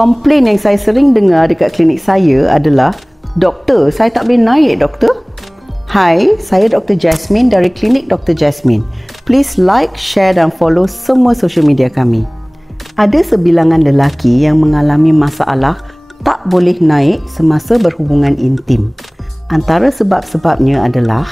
komplain yang saya sering dengar dekat klinik saya adalah, Doktor, saya tak boleh naik, doktor. Hai, saya Dr. Jasmine dari klinik Dr. Jasmine. Please like, share dan follow semua social media kami. Ada sebilangan lelaki yang mengalami masalah tak boleh naik semasa berhubungan intim. Antara sebab-sebabnya adalah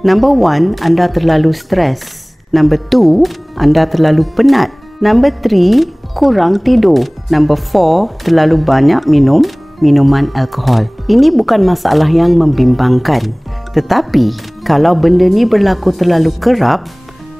Number one, anda terlalu stres. Number two, anda terlalu penat. Number three, kurang tidur. Number four, terlalu banyak minum minuman alkohol. Ini bukan masalah yang membimbangkan. Tetapi, kalau benda ni berlaku terlalu kerap,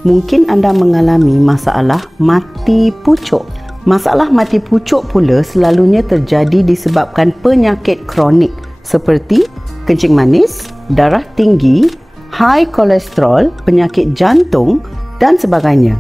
mungkin anda mengalami masalah mati pucuk. Masalah mati pucuk pula selalunya terjadi disebabkan penyakit kronik seperti kencing manis, darah tinggi, high kolesterol, penyakit jantung dan sebagainya.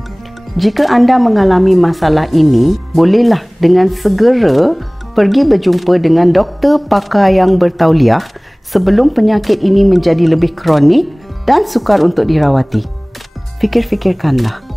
Jika anda mengalami masalah ini, bolehlah dengan segera pergi berjumpa dengan doktor pakar yang bertauliah sebelum penyakit ini menjadi lebih kronik dan sukar untuk dirawati. Fikir-fikirkanlah.